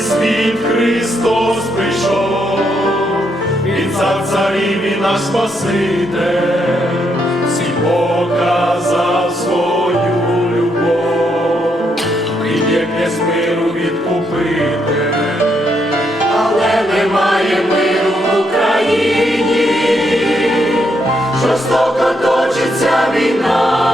світ Христос прийшов, Він цар царів і наш Спаситель, всім показав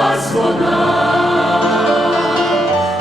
закінчилась вона,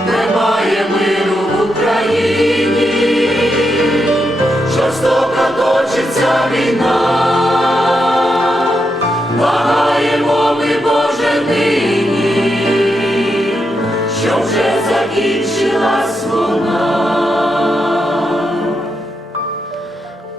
немає миру в Україні, жорстоко точиться війна, благаємо ми, Боже, нині, що вже закінчилась вона.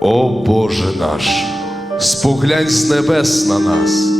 О Боже наш, споглянь з небес на нас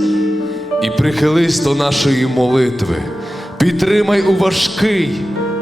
і прихились до нашої молитви, підтримай у важкий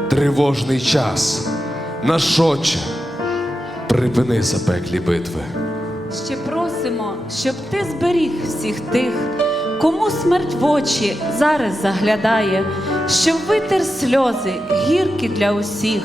тривожний час. Наш Отче, припини запеклі битви. Ще просимо, щоб ти зберіг всіх тих, кому смерть в очі зараз заглядає, щоб витер сльози гіркі для усіх,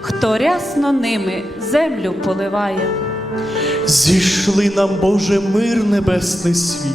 хто рясно ними землю поливає. Зійшли нам, Боже, мир небесний світ,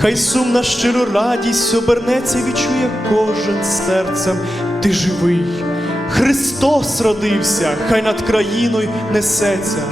хай сум на щиру радість обернеться, відчує кожен серцем, ти живий. Христос родився, хай над країною несеться.